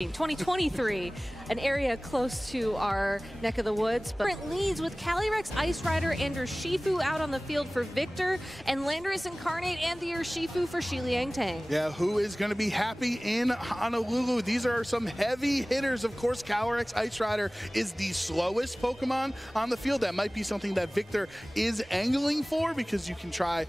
2023, an area close to our neck of the woods. But leads with Calyrex Ice Rider and Urshifu out on the field for Victor, and Landorus Incarnate and the Urshifu for Shiliang Tang. Yeah, who is going to be happy in Honolulu? These are some heavy hitters. Of course, Calyrex Ice Rider is the slowest Pokemon on the field. That might be something that Victor is angling for because you can try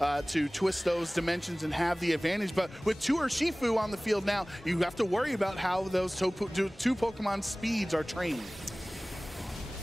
uh, to twist those dimensions and have the advantage. But with two Urshifu on the field now, you have to worry about how the those two Pokemon speeds are trained.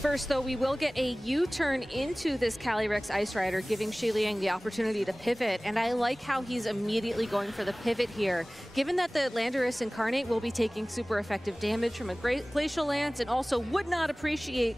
First, though, we will get a U-turn into this Calyrex Ice Rider, giving Shiliang the opportunity to pivot, and I like how he's immediately going for the pivot here. Given that the Landorus Incarnate will be taking super effective damage from a Glacial Lance and also would not appreciate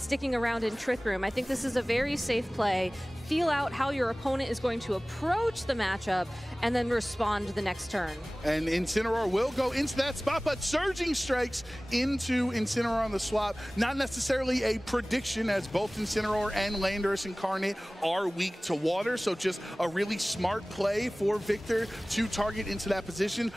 sticking around in Trick Room, I think this is a very safe play feel out how your opponent is going to approach the matchup and then respond the next turn. And Incineroar will go into that spot, but Surging Strikes into Incineroar on the swap. Not necessarily a prediction as both Incineroar and Landorus Incarnate are weak to water, so just a really smart play for Victor to target into that position.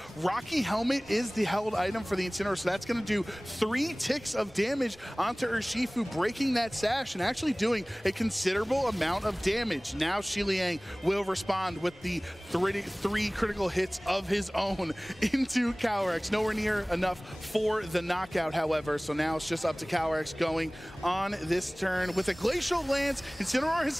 Rocky Helmet is the held item for the Incineroar, so that's going to do three ticks of damage onto Urshifu, breaking that sash and actually doing a considerable amount of damage Now Now Shiliang will respond with the three, three critical hits of his own into Calyrex. Nowhere near enough for the knockout, however. So now it's just up to Calyrex going on this turn with a Glacial Lance. Incineroar has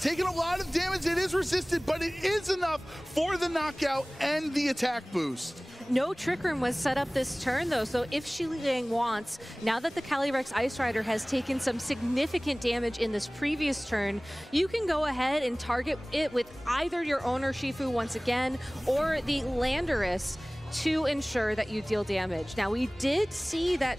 taken a lot of damage. It is resisted, but it is enough for the knockout and the attack boost. No Trick Room was set up this turn, though, so if Shi Shiliang wants, now that the Calyrex Ice Rider has taken some significant damage in this previous turn, you can go ahead and target it with either your own Urshifu once again or the Landorus to ensure that you deal damage. Now, we did see that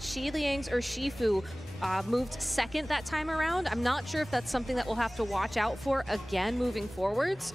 Shiliang's Urshifu uh, moved second that time around. I'm not sure if that's something that we'll have to watch out for again moving forwards.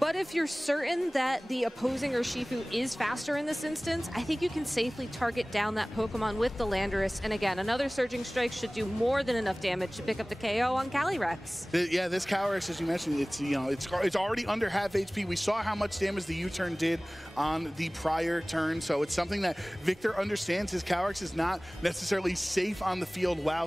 But if you're certain that the opposing Urshifu is faster in this instance, I think you can safely target down that Pokemon with the Landorus. And again, another Surging Strike should do more than enough damage to pick up the KO on Calyrex. Yeah, this Calyrex, as you mentioned, it's you know it's it's already under half HP. We saw how much damage the U-turn did on the prior turn, so it's something that Victor understands. His Calyrex is not necessarily safe on the field while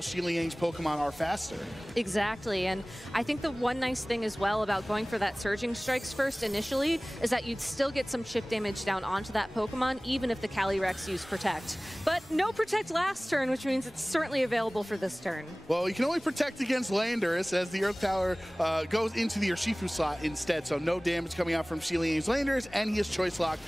Shiliang's Pokemon are faster. Exactly, and I think the one nice thing as well about going for that Surging Strikes first initially is that you'd still get some chip damage down onto that Pokemon, even if the Calyrex used Protect. But no Protect last turn, which means it's certainly available for this turn. Well, you can only protect against Landorus as the Earth Power uh, goes into the Urshifu slot instead, so no damage coming out from Shiliang's Landorus, and he has Choice Locked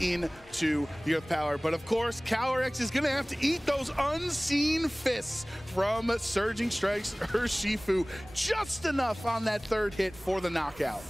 into the Earth Power. But of course, Calyrex is going to have to eat those unseen fists from Surging Strikes Urshifu. Just enough on that third hit for the knockout.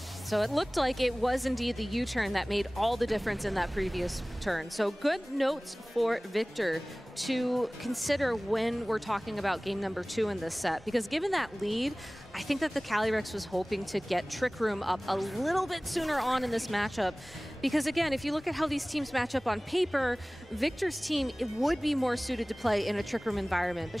So it looked like it was indeed the U-turn that made all the difference in that previous turn. So good notes for Victor to consider when we're talking about game number two in this set. Because given that lead, I think that the Calyrex was hoping to get Trick Room up a little bit sooner on in this matchup. Because again, if you look at how these teams match up on paper, Victor's team would be more suited to play in a Trick Room environment. But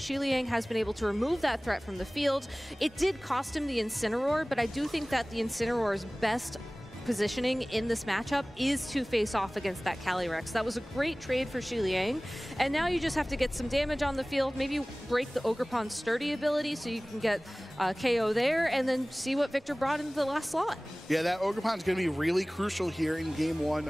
Shiliang has been able to remove that threat from the field. It did cost him the Incineroar, but I do think that the Incineroar's best positioning in this matchup is to face off against that Calyrex. That was a great trade for Shiliang. And now you just have to get some damage on the field, maybe break the Ogre Ogerpon's sturdy ability so you can get uh, KO there, and then see what Victor brought into the last slot. Yeah, that Ogerpon's going to be really crucial here in game one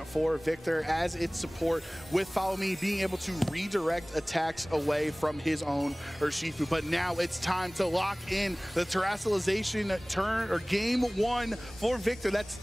for Victor as its support with Follow Me being able to redirect attacks away from his own Urshifu. But now it's time to lock in the Terastallization turn or game one for Victor. That's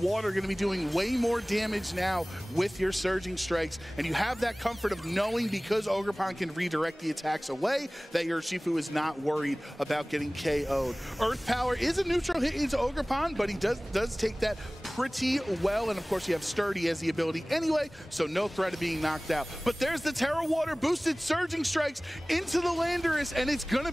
Water going to be doing way more damage now with your Surging Strikes. And you have that comfort of knowing because Ogerpon can redirect the attacks away that your Shifu is not worried about getting KO'd. Earth Power is a neutral hit into Ogerpon, but he does, does take that pretty well. And of course, you have Sturdy as the ability anyway, so no threat of being knocked out. But there's the Tera Water boosted Surging Strikes into the Landorus, and it's going to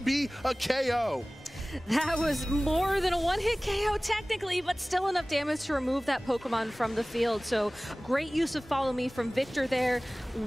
be a KO. That was more than a one-hit KO technically, but still enough damage to remove that Pokemon from the field. So great use of Follow Me from Victor there.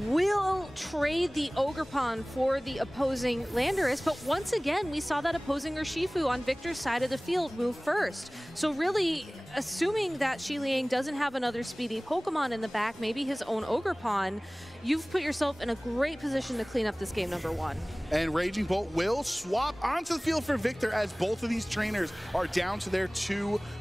Will trade the Ogerpon for the opposing Landorus, but once again, we saw that opposing Urshifu on Victor's side of the field move first. So really, assuming that Shi Liang doesn't have another speedy Pokemon in the back, maybe his own Ogerpon, you've put yourself in a great position to clean up this game number one. And Raging Bolt will swap onto the field for Victor as both of these trainers are down to their two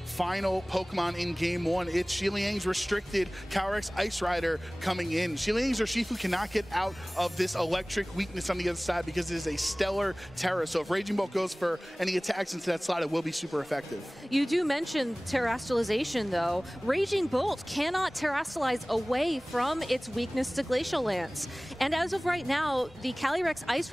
final Pokemon in game one. It's Shiliang's restricted Calyrex Ice Rider coming in. Shiliang's Urshifu cannot get out of this electric weakness on the other side because it is a stellar Tera. So if Raging Bolt goes for any attacks into that slot, it will be super effective. You do mention terastallization though. Raging Bolt cannot terastallize away from its weakness to Glacial Lance. And as of right now, the Calyrex Ice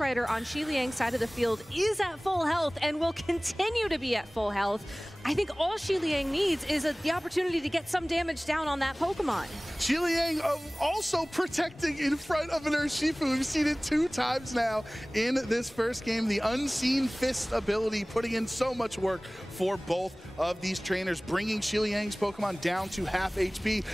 Rider on Shiliang's side of the field is at full health and will continue to be at full health. I think all Shi Liang needs is a, the opportunity to get some damage down on that Pokemon. Shi Liang uh, also protecting in front of an Urshifu. We've seen it two times now in this first game. The Unseen Fist ability putting in so much work for both of these trainers, bringing Shi Liang's Pokemon down to half HP.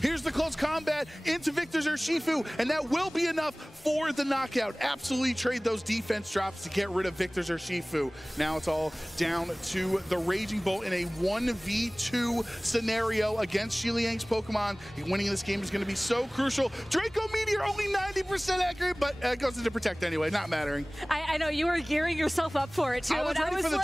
Here's the close combat into Victor's Urshifu, and that will be enough for the knockout. Absolutely trade those defense drops to get rid of Victor's Urshifu. Now it's all down to the Raging Bolt in a 1v2 scenario against Shi Liang's Pokemon. Winning this game is going to be so crucial. Draco Meteor only 90% accurate, but uh, goes into Protect anyway, not mattering. I, I, know, you were gearing yourself up for it, too. I was ready I was for the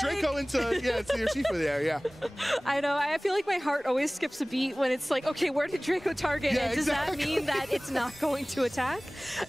Draco into, yeah, it's the Urshifu there, yeah. I know, I feel like my heart always skips a beat when it's like, okay, where did Draco target? Yeah, and does exactly. that mean that it's not going to attack?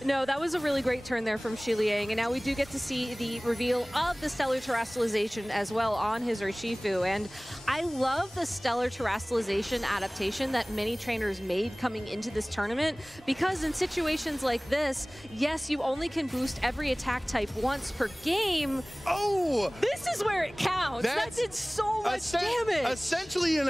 No, that was a really great turn there from Shi Liang, and now we do get to see the reveal of the Stellar Terastallization as well on his Urshifu, and I love the stellar terastallization adaptation that many trainers made coming into this tournament because in situations like this, yes, you only can boost every attack type once per game. Oh! This is where it counts. That did so much damage. Essentially an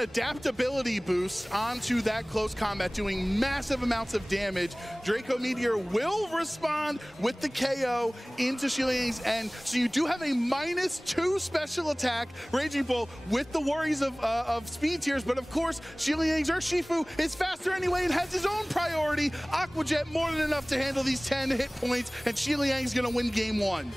adaptability boost onto that close combat, doing massive amounts of damage. Draco Meteor will respond with the KO into Shi end. So you do have a minus two special attack, Raging Bolt, with the worries of, uh, of speed tiers, but of course, Shi Liang's Urshifu is faster anyway and has his own priority. Aqua Jet more than enough to handle these 10 hit points, and Shi Liang's gonna win game one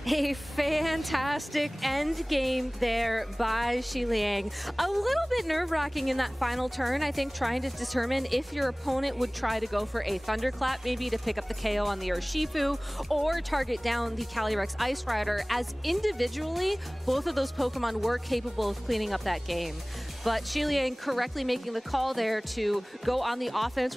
a fantastic end game there by Shi Liang. A little bit nerve-wracking in that final turn, I think, trying to determine if your opponent would try to go for a Thunderclap, maybe to pick up the KO on the Urshifu, or target down the Calyrex Ice Rider, as individually, both of those Pokemon were capable of cleaning up that game. But Shi Liang correctly making the call there to go on the offense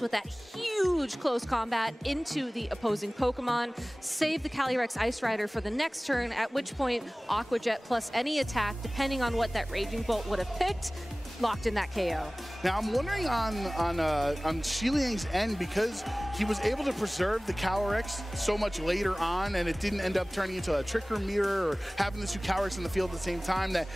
with that huge close combat into the opposing Pokemon, save the Calyrex Ice Rider for the next turn, at which point Aqua Jet plus any attack, depending on what that Raging Bolt would have picked, locked in that KO. Now I'm wondering on on uh, on Shi Liang's end because he was able to preserve the Calyrex so much later on, and it didn't end up turning into a Trick Room Mirror or having the two Calyrex in the field at the same time. That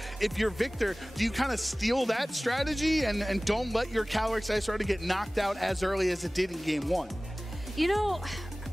if you're Victor, do you kind of steal that strategy and and don't let your Calyrex Ice Rider get knocked out as early as it did in Game One? You know,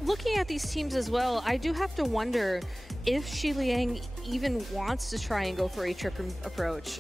looking at these teams as well, I do have to wonder if Shi Liang even wants to try and go for a Trick Room approach.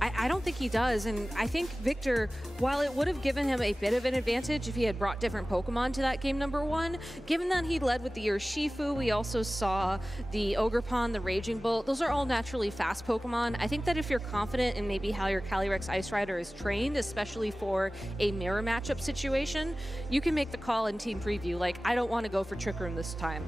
I, I, don't think he does. And I think Victor, while it would have given him a bit of an advantage if he had brought different Pokemon to that game number one, given that he led with the Urshifu, we also saw the Ogerpon, the Raging Bolt. Those are all naturally fast Pokemon. I think that if you're confident in maybe how your Calyrex Ice Rider is trained, especially for a mirror matchup situation, you can make the call in team preview. Like, I don't want to go for Trick Room this time.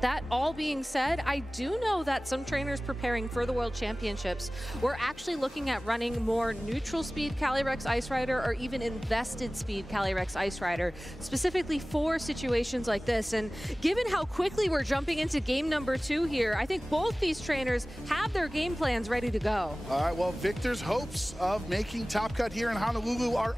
That all being said, I do know that some trainers preparing for the World Championships were actually looking at running more neutral speed Calyrex Ice Rider or even invested speed Calyrex Ice Rider, specifically for situations like this. And given how quickly we're jumping into game number two here, I think both these trainers have their game plans ready to go. All right, well, Victor's hopes of making top cut here in Honolulu are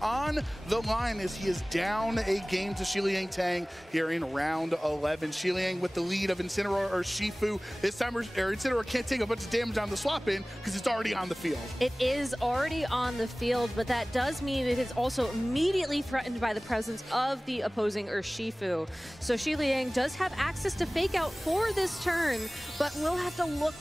on the line as he is down a game to Shi Liang Tang here in round 11. Shi Liang with the lead of Incineroar Urshifu. This time, or Incineroar can't take a bunch of damage on the swap in because it's already on the field. It is already on the field, but that does mean it is also immediately threatened by the presence of the opposing Urshifu. So Shi Liang does have access to Fake Out for this turn, but will have to look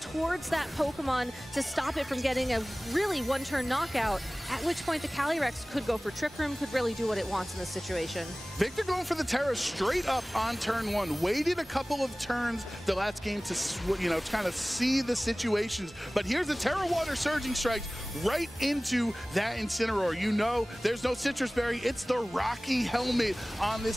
towards that Pokemon to stop it from getting a really one-turn knockout, at which point the Calyrex could go for Trick Room, could really do what it wants in this situation. Victor going for the Tera straight up on turn one. Waited a couple of turns turns the last game to, you know, kind of see the situations. But here's the Tera Water Surging Strikes right into that Incineroar. You know there's no Sitrus Berry. It's the Rocky Helmet on this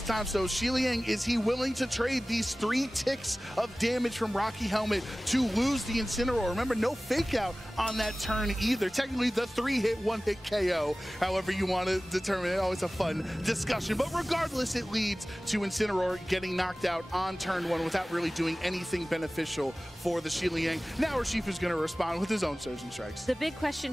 time. So Shiliang, is he willing to trade these three ticks of damage from Rocky Helmet to lose the Incineroar? Remember, no fake out on that turn either. Technically, the three hit, one hit KO, however you want to determine it. Always a fun discussion. But regardless, it leads to Incineroar getting knocked out on turn one without really doing anything beneficial for the Shiliang. Now Urshifu's going to respond with his own Surging Strikes. The big question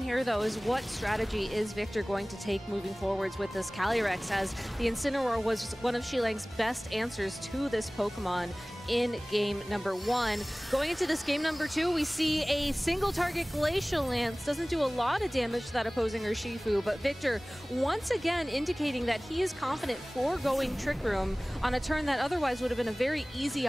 here, though, is what strategy is Victor going to take moving forwards with this Calyrex, as the Incineroar was one of Shiliang's best answers to this Pokemon in game number one. Going into this game number two, we see a single target Glacial Lance. Doesn't do a lot of damage to that opposing Urshifu, but Victor once again indicating that he is confident foregoing Trick Room on a turn that otherwise would have been a very easy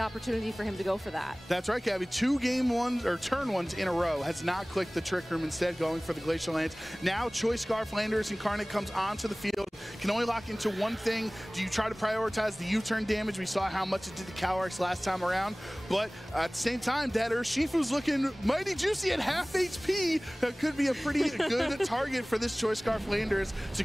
opportunity for him to go for that. That's right, Gabby. Two game ones or turn ones in a row has not clicked the Trick Room, instead going for the Glacial Lance. Now Choice Scarf Landorus Incarnate comes onto the field can only lock into one thing. Do you try to prioritize the U-turn damage? We saw how much it did to Calyrex last time around. But at the same time, that Urshifu's looking mighty juicy at half HP. That could be a pretty good target for this Choice Scarf Landorus to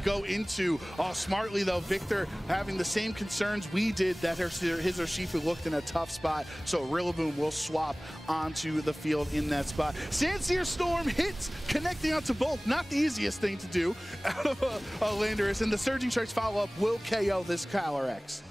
go into. Oh, smartly, though, Victor having the same concerns we did that his Urshifu looked in a tough spot. So Rillaboom will swap onto the field in that spot. Sandsear Storm hits, connecting onto both. Not the easiest thing to do out of a, a Landorus. And the Surging Strikes follow-up will KO this Calyrex.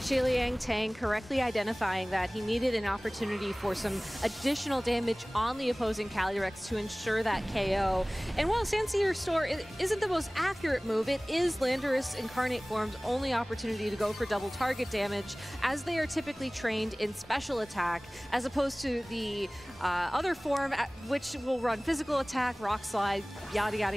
Shiliang Tang correctly identifying that he needed an opportunity for some additional damage on the opposing Calyrex to ensure that KO. And while Sandsear Storm isn't the most accurate move, it is Landorus Incarnate Form's only opportunity to go for double target damage, as they are typically trained in special attack, as opposed to the uh, other form, which will run physical attack, rock slide, yada, yada,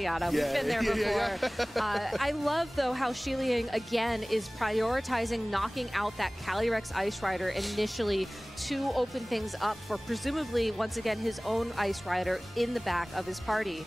yada. Yeah. We've been there before. Yeah, yeah, uh, I love, though, how Shiliang, again, is prioritizing knocking out that Calyrex Ice Rider initially to open things up for presumably, once again, his own Ice Rider in the back of his party.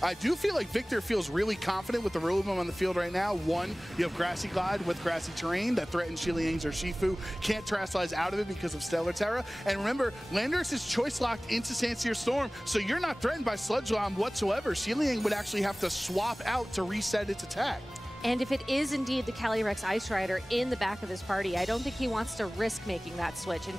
I do feel like Victor feels really confident with the Rillaboom on the field right now. One, you have Grassy Glide with grassy terrain that threatens Shiliang's Urshifu. Can't Terastallize out of it because of Stellar Tera. And remember, Landorus is choice locked into Sandsear Storm, so you're not threatened by Sludge Bomb whatsoever. Shiliang would actually have to swap out to reset its attack. And if it is indeed the Calyrex Ice Rider in the back of his party, I don't think he wants to risk making that switch and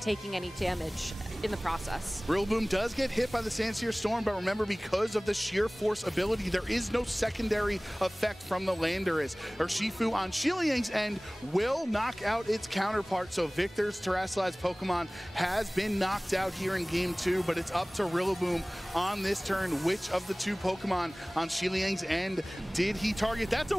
taking any damage in the process. Rillaboom does get hit by the Sandsear Storm, but remember, because of the sheer force ability, there is no secondary effect from the Landorus. Urshifu on Shiliang's end will knock out its counterpart, so Victor's Terastallized Pokemon has been knocked out here in game two, but it's up to Rillaboom on this turn. Which of the two Pokemon on Shiliang's end did he target? That's a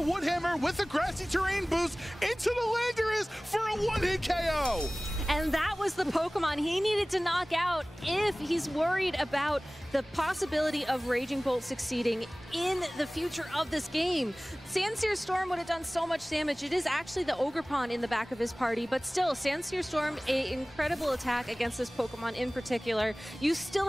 Wood Hammer with a Grassy Terrain boost into the Landorus for a one-hit KO. And that was the Pokemon he needed to knock out if he's worried about the possibility of Raging Bolt succeeding in the future of this game. Sandsear Storm would have done so much damage. It is actually the Ogerpon in the back of his party, but still, Sandsear Storm, a incredible attack against this Pokemon in particular. You still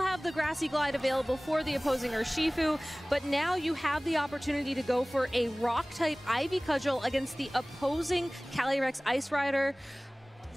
have the Grassy Glide available for the opposing Urshifu, but now you have the opportunity to go for a Rock-type Ivy Cudgel against the opposing Calyrex Ice Rider.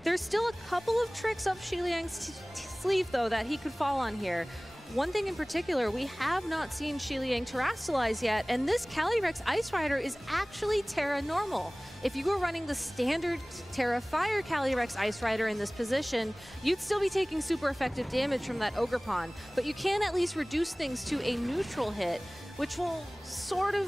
There's still a couple of tricks up Shiliang's sleeve, though, that he could fall on here. One thing in particular, we have not seen Shiliang Terastallize yet, and this Calyrex Ice Rider is actually Tera Normal. If you were running the standard Tera Fire Calyrex Ice Rider in this position, you'd still be taking super effective damage from that Ogerpon, but you can at least reduce things to a neutral hit, which will sort of,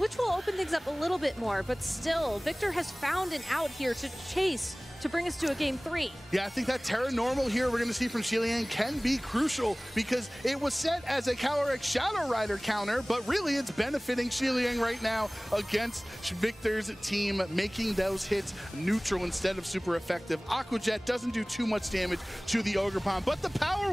which will open things up a little bit more, but still, Victor has found an out here to chase to bring us to a game three. Yeah, I think that Tera Normal here we're going to see from Shiliang can be crucial because it was set as a Calyrex Shadow Rider counter, but really it's benefiting Shiliang right now against Victor's team, making those hits neutral instead of super effective. Aqua Jet doesn't do too much damage to the Ogerpon, but the Power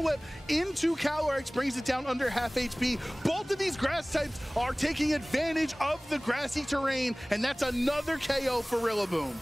Whip into Calyrex brings it down under half HP. Both of these grass types are taking advantage of the grassy terrain, and that's another KO for Rillaboom.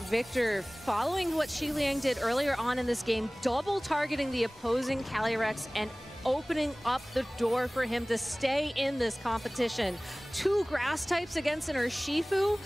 Victor, following what Shiliang did earlier on in this game, double targeting the opposing Calyrex and opening up the door for him to stay in this competition. Two grass types against an Urshifu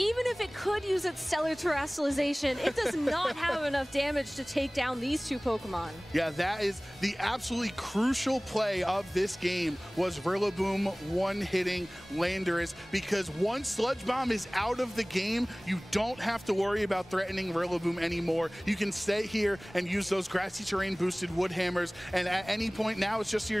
even if it could use its stellar terastallization, it does not have enough damage to take down these two Pokemon. Yeah, that is the absolutely crucial play of this game was Rillaboom one-hitting Landorus because once Sludge Bomb is out of the game, you don't have to worry about threatening Rillaboom anymore. You can stay here and use those grassy terrain boosted wood hammers, and at any point now it's just your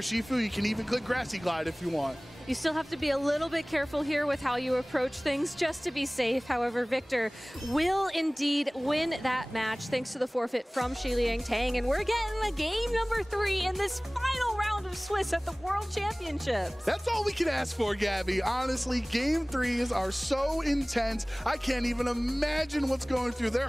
Shifu. You can even click Grassy Glide if you want. You still have to be a little bit careful here with how you approach things just to be safe. However, Victor will indeed win that match thanks to the forfeit from Shi Liang Tang. And we're getting game number three in this final Swiss at the World Championships. That's all we can ask for, Gabby. Honestly, game threes are so intense. I can't even imagine what's going through. Their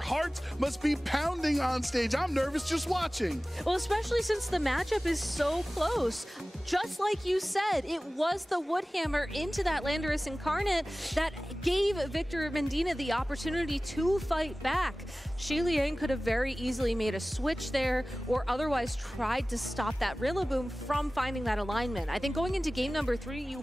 hearts must be pounding on stage. I'm nervous just watching. Well, especially since the matchup is so close. Just like you said, it was the Woodhammer into that Landorus Incarnate that gave Victor Medina the opportunity to fight back. Shi Liang could have very easily made a switch there or otherwise tried to stop that Rillaboom from finding that alignment. I think going into game number three, you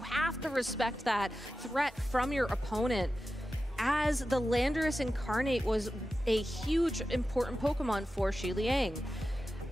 have to respect that threat from your opponent as the Landorus Incarnate was a huge important Pokemon for Shi Liang.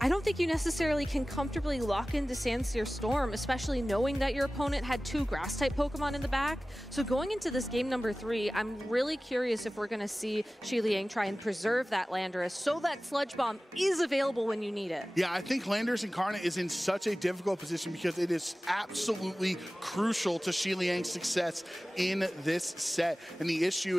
I don't think you necessarily can comfortably lock into Sandsear Storm, especially knowing that your opponent had two grass-type Pokemon in the back. So going into this game number three, I'm really curious if we're going to see Shi Liang try and preserve that Landorus so that Sludge Bomb is available when you need it. Yeah, I think Landorus Incarnate is in such a difficult position because it is absolutely crucial to Shi Liang's success in this set. And the issue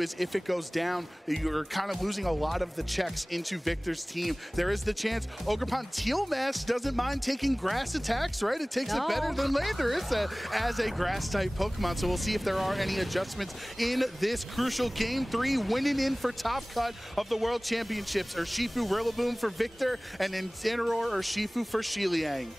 is if it goes down, you're kind of losing a lot of the checks into Victor's team. There is the chance Ogerpon Teal Mask doesn't mind taking grass attacks, right? It takes no. it better than Landorus uh, as a grass-type Pokemon. So we'll see if there are any adjustments in this crucial Game 3, winning in for top cut of the World Championships. Urshifu Rillaboom for Victor, and Incineroar Urshifu for Shi Liang.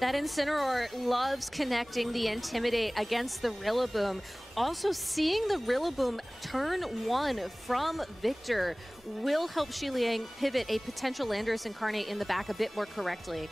That Incineroar loves connecting the Intimidate against the Rillaboom. Also, seeing the Rillaboom turn one from Victor will help Shi Liang pivot a potential Landorus Incarnate in the back a bit more correctly.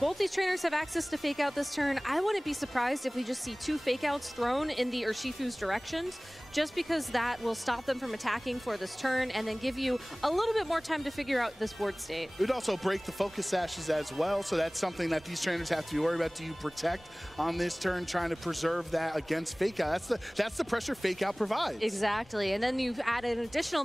Both these trainers have access to fake out this turn. I wouldn't be surprised if we just see two fake outs thrown in the Urshifu's directions, just because that will stop them from attacking for this turn and then give you a little bit more time to figure out this board state. It would also break the focus sashes as well, so that's something that these trainers have to be worried about. Do you protect on this turn, trying to preserve that against fake out? That's the that's the pressure fake out provides. Exactly, and then you add an additional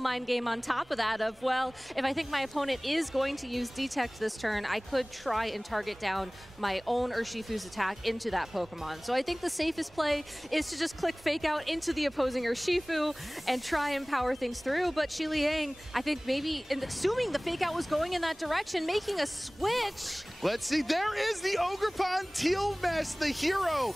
mind game on top of that of, well, if I think my opponent is going to use Detect this turn, I could try and target down my own Urshifu's attack into that Pokemon. So I think the safest play is to just click Fake Out into the opposing Urshifu and try and power things through. But Shi Liang, I think maybe, assuming the Fake Out was going in that direction, making a switch. Let's see, there is the Ogerpon Teal Mask, the hero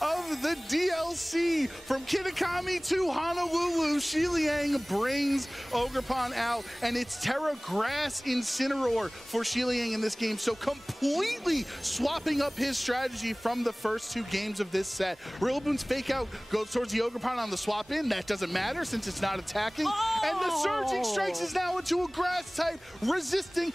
of the DLC. From To Honolulu, Shi Liang brings Ogerpon out, and it's Tera Grass Incineroar for Shi Liang in this game. So completely swapping up his strategy from the first two games of this set. Rillaboom's fake out goes towards the Ogerpon on the swap in. That doesn't matter since it's not attacking. Oh! And the oh! Surging Strikes is now into a grass type, resisting.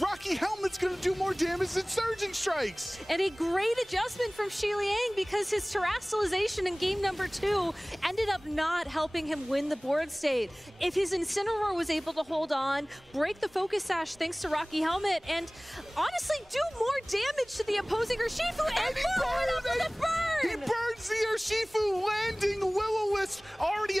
Rocky Helmet's going to do more damage than Surging Strikes. And a great adjustment from Shi Liang because his terastallization in game number two ended up not helping him win the board state. If his Incineroar was able to hold on, break the focus sash thanks to Rocky Helmet, and honestly do more damage to the opposing Urshifu and, and he burns, the burn! He burns the Urshifu, landing Will-O-Wisp already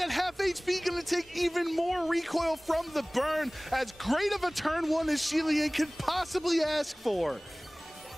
at half HP, gonna take even more recoil from the burn. As great of a turn one as Shi Liang could possibly ask for.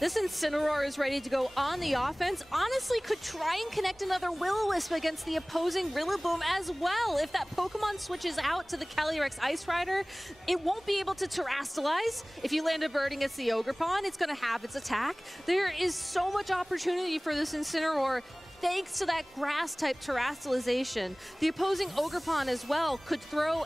This Incineroar is ready to go on the offense. Honestly, could try and connect another Will-O-Wisp against the opposing Rillaboom as well. If that Pokemon switches out to the Calyrex Ice Rider, it won't be able to terastallize. If you land a bird against the Ogerpon, it's going to have its attack. There is so much opportunity for this Incineroar thanks to that grass type terastallization. The opposing Ogerpon as well could throw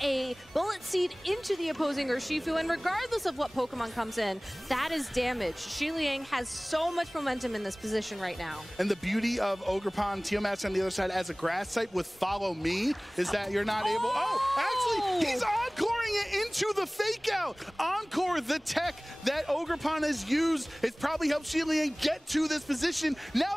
a Bullet Seed into the opposing Urshifu, and regardless of what Pokemon comes in, that is damage. Shi Liang has so much momentum in this position right now. And the beauty of Ogerpon Teal Mask on the other side as a grass type with Follow Me is that you're not oh! able... Oh, actually, he's encoring it into the fake out. Encore, the tech that Ogerpon has used, it's probably helped Shi Liang get to this position. Now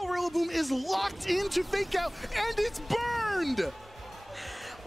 Rillaboom is locked into fake out, and it's burned!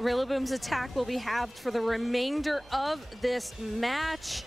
Rillaboom's attack will be halved for the remainder of this match.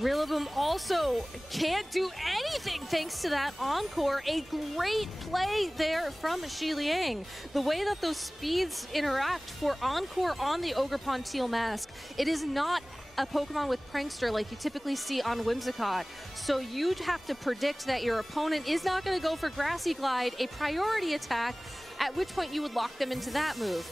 Rillaboom also can't do anything thanks to that encore. A great play there from Shi Liang. The way that those speeds interact for encore on the Ogerpon Teal Mask, it is not a Pokemon with Prankster like you typically see on Whimsicott. So you'd have to predict that your opponent is not going to go for Grassy Glide, a priority attack, at which point you would lock them into that move.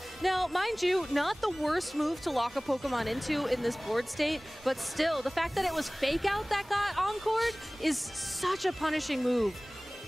Now, mind you, not the worst move to lock a Pokemon into in this board state, but still, the fact that it was Fake Out that got Encored is such a punishing move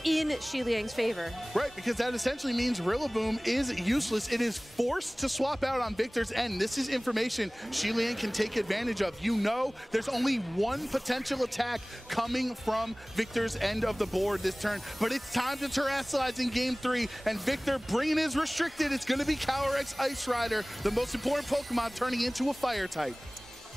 in Shi Liang's favor. Right, because that essentially means Rillaboom is useless. It is forced to swap out on Victor's end. This is information Shi Liang can take advantage of. You know there's only one potential attack coming from Victor's end of the board this turn, but it's time to terastallize in game three, and Victor bringing his restricted. It's going to be Calyrex Ice Rider, the most important Pokemon turning into a fire type.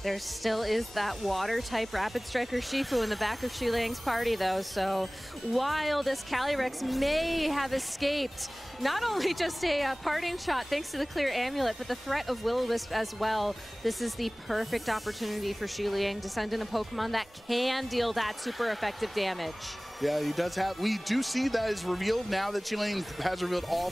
There still is that water type Rapid Strike Urshifu in the back of Shi Liang's party though, so while this Calyrex may have escaped not only just a uh, parting shot thanks to the clear amulet, but the threat of Will-O-Wisp as well, this is the perfect opportunity for Shi Liang to send in a Pokemon that can deal that super effective damage. Yeah, he does have. We do see that is revealed now that Liang has revealed all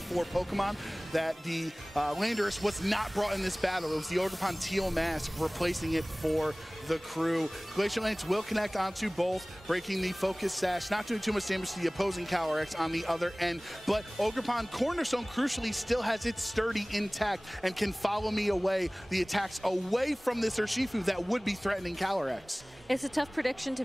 four Pokemon. That the uh, Landorus was not brought in this battle. It was the Ogerpon Teal Mask replacing it for the crew. Glacial Lance will connect onto both, breaking the focus sash, not doing too much damage to the opposing Calyrex on the other end. But Ogerpon Cornerstone, crucially, still has its sturdy intact and can follow me away the attacks away from this Urshifu that would be threatening Calyrex. It's a tough prediction to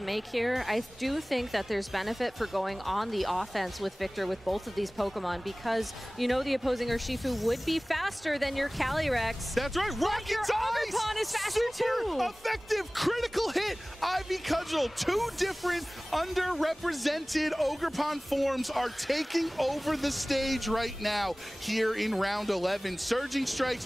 make here. I do think that there's benefit for going on the offense with Victor with both of these Pokemon because you know the opposing Urshifu would be faster than your Calyrex. That's right. Rocket your Ice! is faster Super too. effective critical hit. Ivy Cudgel, two different underrepresented Ogerpon forms are taking over the stage right now here in round 11. Surging Strikes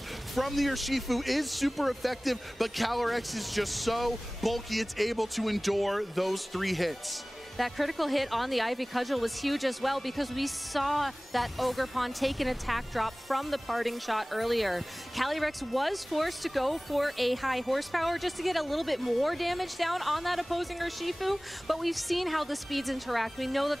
from the Urshifu is super effective, but Calyrex is just so bulky. It's able to endure those three hits. That critical hit on the Ivy Cudgel was huge as well because we saw that Ogerpon take an attack drop from the parting shot earlier. Calyrex was forced to go for a high horsepower just to get a little bit more damage down on that opposing Urshifu, but we've seen how the speeds interact. We know that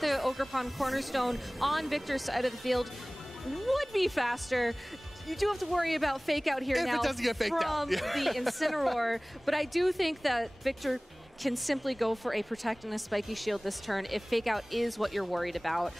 the Ogerpon Cornerstone on Victor's side of the field would be faster you do have to worry about fake out here if now from out. the Incineroar, but I do think that Victor can simply go for a Protect and a Spiky Shield this turn if Fake Out is what you're worried about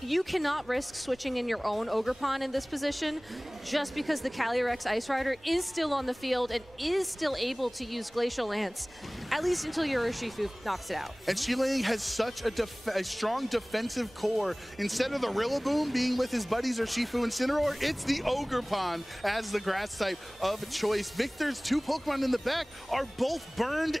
you cannot risk switching in your own Ogerpon in this position just because the Calyrex Ice Rider is still on the field and is still able to use Glacial Lance, at least until your Urshifu knocks it out. And Xi has such a, a, strong defensive core. Instead of the Rillaboom being with his buddies Urshifu and Incineroar, it's the Ogerpon as the grass type of choice. Victor's two Pokemon in the back are both burned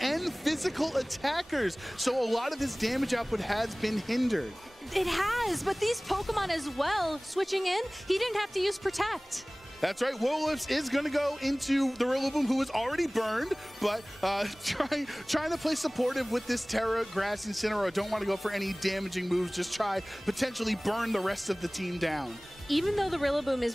and physical attackers, so a lot of his damage output has been hindered. It has, but these Pokemon as well, switching in, he didn't have to use Protect. That's right. Will-O-Wisp is going to go into the Rillaboom, who is already burned, but uh, trying trying to play supportive with this Tera, Grass Incineroar. Don't want to go for any damaging moves. Just try potentially burn the rest of the team down even though the Rillaboom is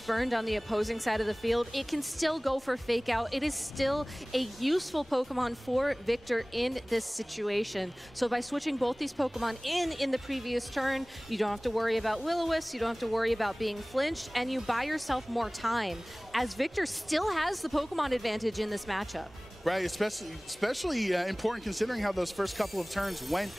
burned on the opposing side of the field, it can still go for Fake Out. It is still a useful Pokemon for Victor in this situation. So by switching both these Pokemon in in the previous turn, you don't have to worry about Will-O-Wisp, you don't have to worry about being flinched, and you buy yourself more time, as Victor still has the Pokemon advantage in this matchup. Right, especially especially uh, important considering how those first couple of turns went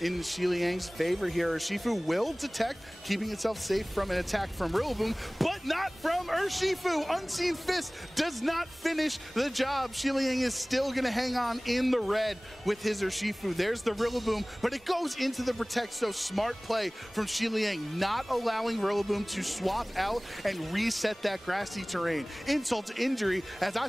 in Shi Liang's favor here. Shifu will detect, keeping itself safe from an attack from Rillaboom, but not from Urshifu. Unseen Fist does not finish the job. Shi Liang is still going to hang on in the red with his Urshifu. There's the Rillaboom, but it goes into the Protect, so smart play from Shi Liang, not allowing Rillaboom to swap out and reset that grassy terrain. Insult to injury as I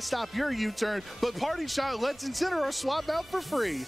stop your U-turn, but Parting Shot shot lets Incineroar swap out for free.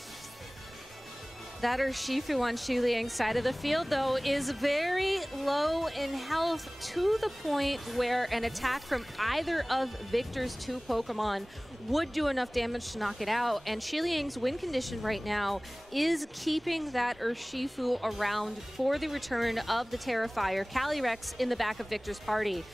That Urshifu on Shi Liang's side of the field, though, is very low in health to the point where an attack from either of Victor's two Pokemon would do enough damage to knock it out. And Shi Liang's win condition right now is keeping that Urshifu around for the return of the Terrifier, Calyrex in the back of Victor's party.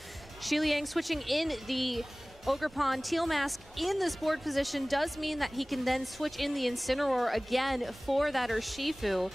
Shi Liang switching in the Ogerpon Teal Mask in this board position does mean that he can then switch in the Incineroar again for that Urshifu.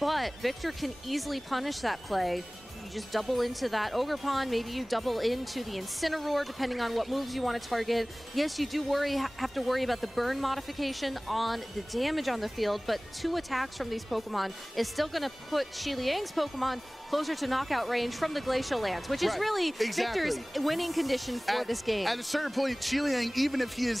But Victor can easily punish that play you just double into that Ogre Ogerpon. Maybe you double into the Incineroar, depending on what moves you want to target. Yes, you do worry have to worry about the burn modification on the damage on the field, but two attacks from these Pokemon is still going to put Shi Pokemon closer to knockout range from the Glacial Lance, which is right. really exactly. Victor's winning condition for at, this game. At a certain point, Shi Liang, even if he is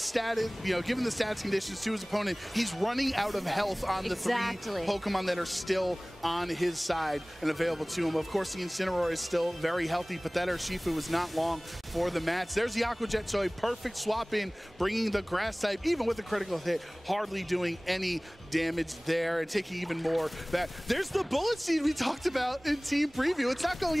statted, you know, given the stats conditions to his opponent, he's running out of health on the exactly. three Pokemon that are still on his side and available to him. Of course, the Incineroar is still very healthy, but that Urshifu was not long for the match. There's the Aqua Jet, so a perfect swap in, bringing the grass type, even with a critical hit, hardly doing any damage there and taking even more back. There's the Bullet Seed we talked about in team preview. It's not going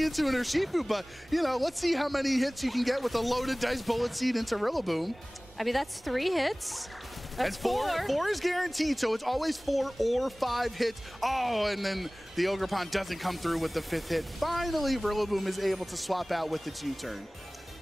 into an Urshifu, but, you know, let's see how many hits you can get with a loaded dice Bullet Seed into Rillaboom. I mean, that's three hits. That's and four, four. four is guaranteed, so it's always four or five hits. Oh, and then the Ogerpon doesn't come through with the fifth hit. Finally, Rillaboom is able to swap out with its U-turn.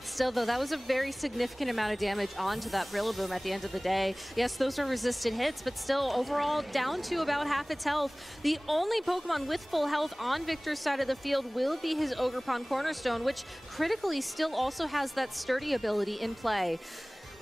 Still, though, that was a very significant amount of damage onto that Rillaboom at the end of the day. Yes, those are resisted hits, but still, overall, down to about half its health. The only Pokemon with full health on Victor's side of the field will be his Ogerpon Cornerstone, which critically still also has that sturdy ability in play.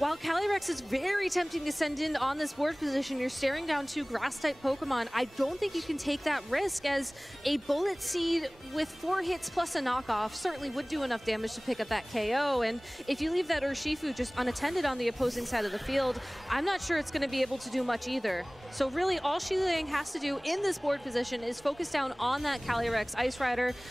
While Calyrex is very tempting to send in on this board position, you're staring down two grass-type Pokemon. I don't think you can take that risk as a Bullet Seed with four hits plus a knockoff certainly would do enough damage to pick up that KO. And if you leave that Urshifu just unattended on the opposing side of the field, I'm not sure it's going to be able to do much either. So really all Shi Liang has to do in this board position is focus down on that Calyrex Ice Rider.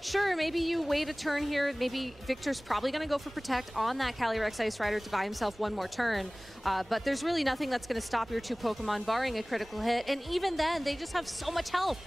Sure, maybe you wait a turn here. Maybe Victor's probably going to go for Protect on that Calyrex Ice Rider to buy himself one more turn. Uh, but there's really nothing that's going to stop your two Pokemon barring a critical hit. And even then, they just have so much health.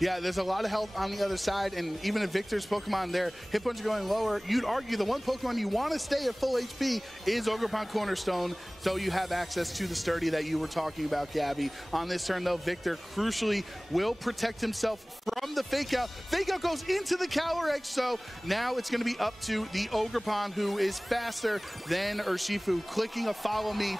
Yeah, there's a lot of health on the other side, and even if Victor's Pokemon there, hit points are going lower, you'd argue the one Pokemon you want to stay at full HP is Ogerpon Cornerstone, so you have access to the sturdy that you were talking about, Gabby. On this turn, though, Victor crucially will protect himself from the fake out. Fake out goes into the Calyrex, so now it's going to be up to the Ogerpon, who is faster than Urshifu, clicking a follow me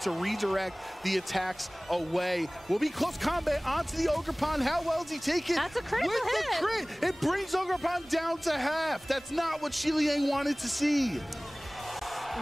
to redirect the attacks away. Will be close combat onto the Ogerpon. How well does he take it? That's a critical With hit. the crit, it brings Ogerpon down to half. That's not what Shi Liang wanted to see.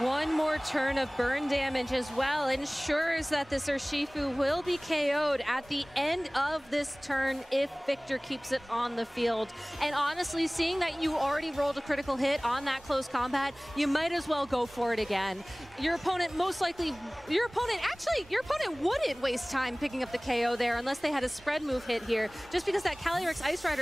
One more turn of burn damage as well ensures that this Urshifu will be KO'd at the end of this turn if Victor keeps it on the field. And honestly, seeing that you already rolled a critical hit on that close combat, you might as well go for it again. Your opponent most likely, your opponent, actually, your opponent wouldn't waste time picking up the KO there unless they had a spread move hit here, just because that Calyrex Ice Rider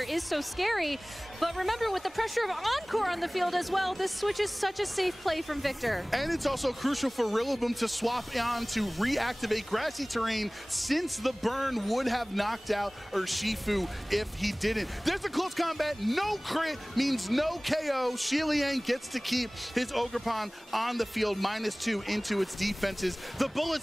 is so scary. But remember, with the pressure of Encore on the field as well, this switch is such a safe play from Victor. And it's also crucial for Rillaboom to swap on to reactivate grassy terrain since the burn would have knocked out Urshifu if he didn't. There's a close combat, no crit means no KO. Shi Liang gets to keep his Ogerpon on the field, minus two into its defenses. The Bullet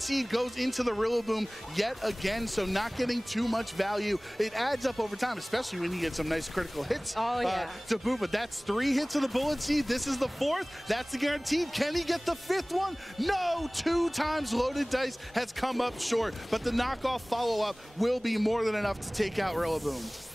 Seed goes into the Rillaboom yet again, so not getting too much value. It adds up over time, especially when you get some nice critical hits oh, yeah. uh, to boot, but that's three hits of the Bullet Seed. This is the fourth. That's the guaranteed. Can he get the fifth one? No, two times loaded dice has come up short, but the knockoff follow-up will be more than enough to take out Rillaboom.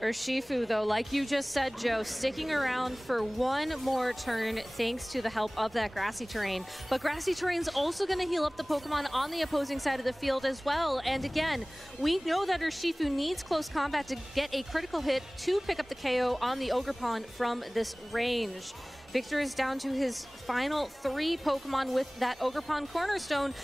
Urshifu, though, like you just said, Joe, sticking around for one more turn thanks to the help of that grassy terrain. But grassy terrain's also going to heal up the Pokemon on the opposing side of the field as well. And again, we know that Urshifu needs close combat to get a critical hit to pick up the KO on the Ogerpon from this range. Victor is down to his final three Pokemon with that Ogerpon Cornerstone,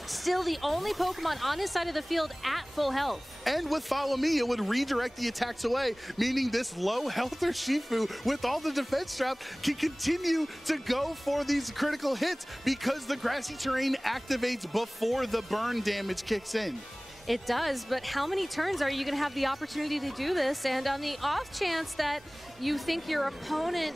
still the only Pokemon on his side of the field at full health. And with Follow Me, it would redirect the attacks away, meaning this low health Shifu with all the defense trap can continue to go for these critical hits because the grassy terrain activates before the burn damage kicks in. It does, but how many turns are you going to have the opportunity to do this? And on the off chance that you think your opponent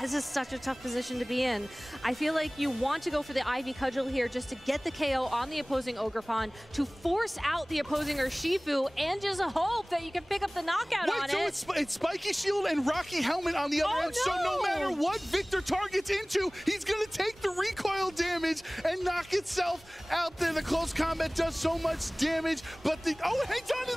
this is such a tough position to be in. I feel like you want to go for the Ivy Cudgel here just to get the KO on the opposing Ogerpon, to force out the opposing Urshifu, and just hope that you can pick up the knockout Wait, on so it. It's, it's Spiky Shield and Rocky Helmet on the other Oh, end, so no no! matter what Victor targets into, he's going to take the recoil damage and knock itself out there. The close combat does so much damage, but the, oh, it hangs on to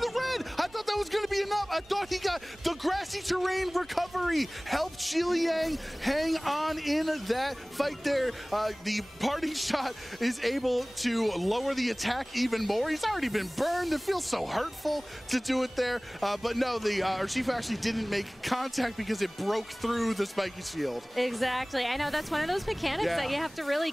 the red. I thought that was going to be enough. I thought he got the grassy terrain recovery, helped Liang hang on in that fight there. Uh, the party shot is able to lower the attack even more. He's already been burned. It feels so hurtful to do it there. Uh, but no, the uh, Urshifu actually didn't make contact because it broke through the spiky shield. Exactly. I know that's one of those mechanics Yeah. that you have to really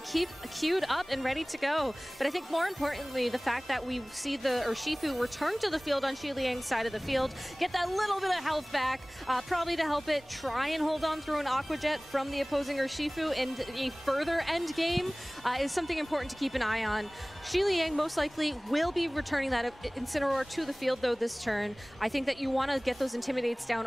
keep queued up and ready to go. But I think more importantly, the fact that we see the Urshifu return to the field on Shi Liang's side of the field, get that little bit of health back, uh, probably to help it try and hold on through an Aqua Jet from the opposing Urshifu in a further end game uh, is something important to keep an eye on. Shi Liang most likely will be returning that Incineroar to the field though this turn. I think that you want to get those Intimidates down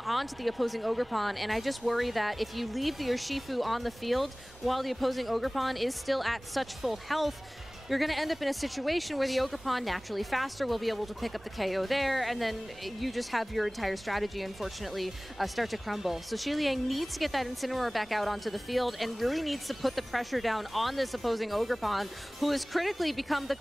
onto the opposing Ogerpon, and I just worry that if you leave the Urshifu on the field while the opposing Ogerpon is still at such full health, you're going to end up in a situation where the Ogerpon, naturally faster, will be able to pick up the KO there, and then you just have your entire strategy, unfortunately, uh, start to crumble. So Shi Liang needs to get that Incineroar back out onto the field and really needs to put the pressure down on this opposing Ogerpon, who has critically become the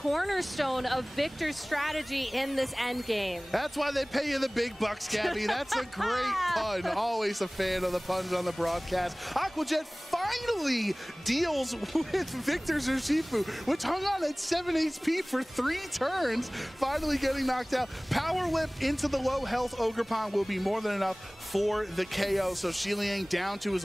cornerstone of Victor's strategy in this end game. That's why they pay you the big bucks, Gabby. That's a great pun. Always a fan of the puns on the broadcast. Aquajet finally deals with Victor's Urshifu, which hung on at 7 HP for three turns, finally getting knocked out. Power Whip into the low health Ogerpon will be more than enough for the KO. So Shi Liang down to his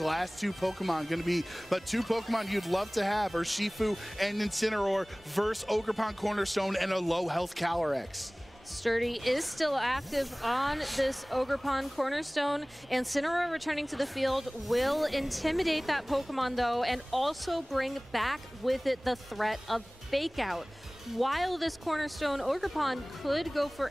last two Pokemon. Going to be but two Pokemon you'd love to have are Shifu and Incineroar versus Ogerpon Cornerstone and a low health Calyrex. Sturdy is still active on this Ogerpon Cornerstone, Incineroar returning to the field will intimidate that Pokemon though, and also bring back with it the threat of Fake Out. While this Cornerstone Ogerpon could go for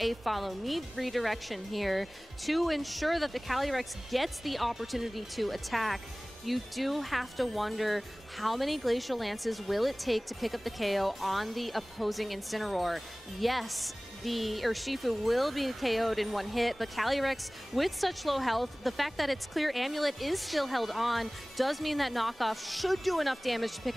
a follow me redirection here to ensure that the Calyrex gets the opportunity to attack, you do have to wonder how many Glacial Lances will it take to pick up the KO on the opposing Incineroar. Yes, the Urshifu will be KO'd in one hit, but Calyrex, with such low health, the fact that its clear amulet is still held on does mean that knockoff should do enough damage to pick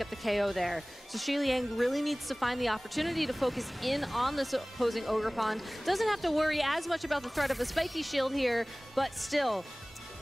up the KO there. So Shi Liang really needs to find the opportunity to focus in on this opposing Ogerpon. Doesn't have to worry as much about the threat of a spiky shield here, but still,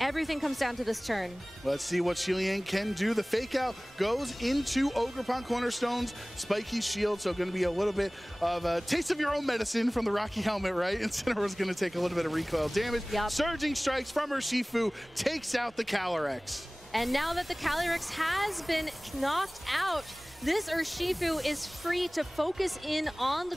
everything comes down to this turn. Let's see what Shi Liang can do. The fake out goes into Ogerpon Cornerstone's spiky shield, so going to be a little bit of a taste of your own medicine from the Rocky Helmet, right? And Incineroar's going to take a little bit of recoil damage. Yup. Surging strikes from Urshifu takes out the Calyrex. And now that the Calyrex has been knocked out, this Urshifu is free to focus in on the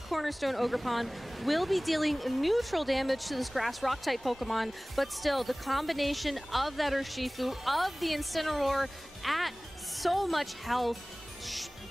Cornerstone Ogerpon, will be dealing neutral damage to this Grass Rock type Pokemon, but still, the combination of that Urshifu, of the Incineroar at so much health,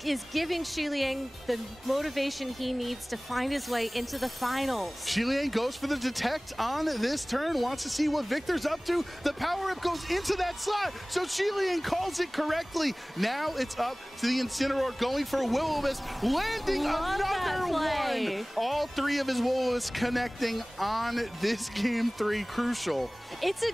is giving Shi Liang the motivation he needs to find his way into the finals. Shi Liang goes for the detect on this turn, wants to see what Victor's up to. The power up goes into that slot, so Shi Liang calls it correctly. Now it's up to the Incineroar going for Will-O-Wisp, landing Love another one. All three of his Will-O-Wisps connecting on this game three, crucial. It's a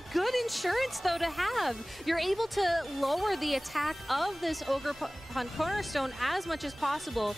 good insurance, though, to have. You're able to lower the attack of this Ogerpon Cornerstone as much as possible.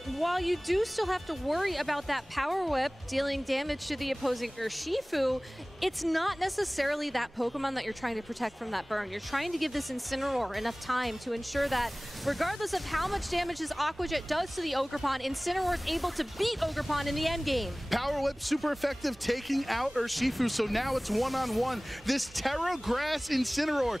While you do still have to worry about that Power Whip dealing damage to the opposing Urshifu, it's not necessarily that Pokemon that you're trying to protect from that burn. You're trying to give this Incineroar enough time to ensure that regardless of how much damage this Aqua Jet does to the Ogerpon, Incineroar is able to beat Ogerpon in the end game. Power Whip super effective taking out Urshifu, so now it's one-on-one. This Tera Grass Incineroar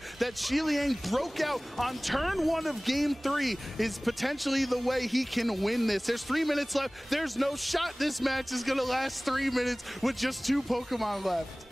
that Shi Liang broke out on turn one of game three is potentially the way he can win this. There's three minutes left. There's no shot this match is gonna last three minutes with just two Pokemon left.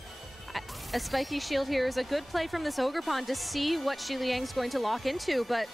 a spiky shield here is a good play from this Ogerpon to see what Shi Liang's going to lock into, but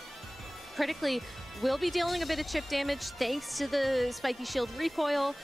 critically will be dealing a bit of chip damage thanks to the spiky shield recoil.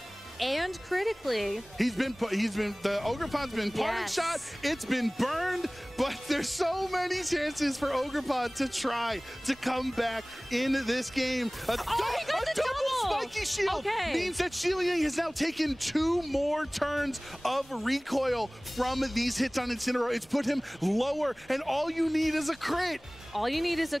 And critically. He's been he's been the Ogerpon's been parted Yes. shot. It's been burned, but there's so many chances for Ogerpon to try to come back in this game. A, Oh, he got a the double! spiky shield Okay. means that Shiliang has now taken two more turns of recoil from these hits on Incineroar. It's put him lower, and all you need is a crit. All you need is a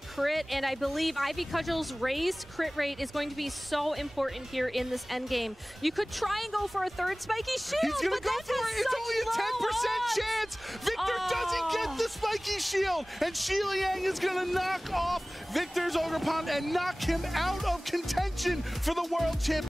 crit, and I believe Ivy Cudgel's raised crit rate is going to be so important here in this end game. You could try and go for a third spiky shield, He's gonna but go for it. It's only a 10% odds. chance. Victor Oh. doesn't get the oh. spiky shield, and Shiliang is gonna knock off Victor's Ogerpon and knock him out of contention for the world championship.